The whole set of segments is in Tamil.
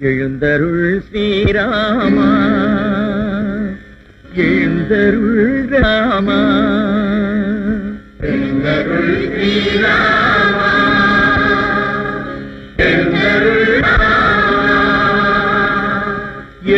எழுந்தருள் ஸ்ரீராமா எழுந்தருள் ராமா. எழுந்தருள் ஸ்ரீராமா எழுந்தருள்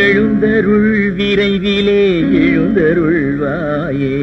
எழுந்தருள் விரைவிலே எழுந்தருள்வாயே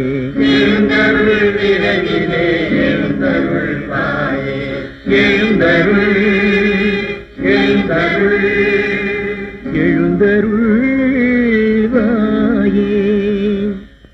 எழுந்தருள் விரைவிலே எழுந்தருள்வாயே எழுந்தருள் எழுந்தருள் எழுந்தருள்வாயே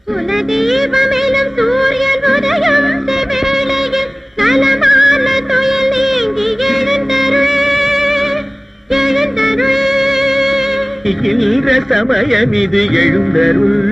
குலதெய்வமெனும் சூரியன் உதயம் செவேளையில் நலமான துயல் நீங்கி எழுந்தருள் எழுந்தருள். சமயம் இது எழுந்தருள்.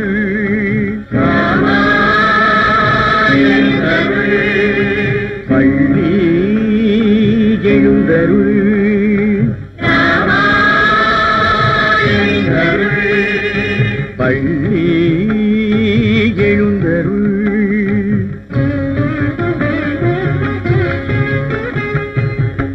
பள்ளி எழுந்தருள்.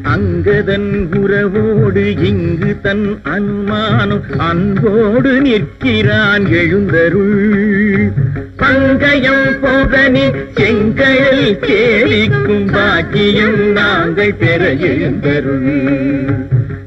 அங்கதன் உறவோடு இங்கு தன் அனுமானம் அன்போடு நிற்கிறான் எழுந்தருள். பங்கயம் போதனி செங்கழல் கேளிக்கும் பாக்கியம் நாங்கள் பெற எழுந்தருள்.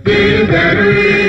எழுந்தருள்.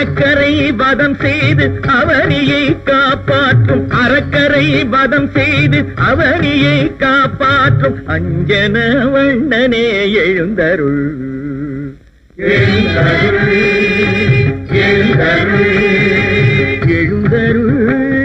அறக்கரை வதம் செய்து அவனியை காப்பாற்றும். அறக்கரை வதம் செய்து அவனியை காப்பாற்றும். அஞ்சன வண்ணனே எழுந்தருள். எழுந்தருள். எழுந்தருள்.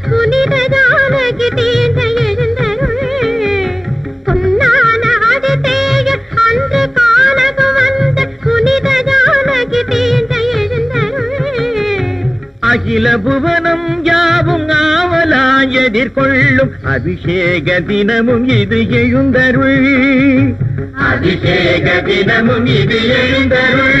அகில புவனம் யாவும் ஆவலாய் எதிர்கொள்ளும் அபிஷேக தினமும் இது எழுந்தருள். அபிஷேக தினமும் இது எழுந்தருள்.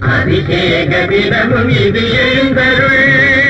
அபிஷேக தினமும் இது எழுந்தருள்.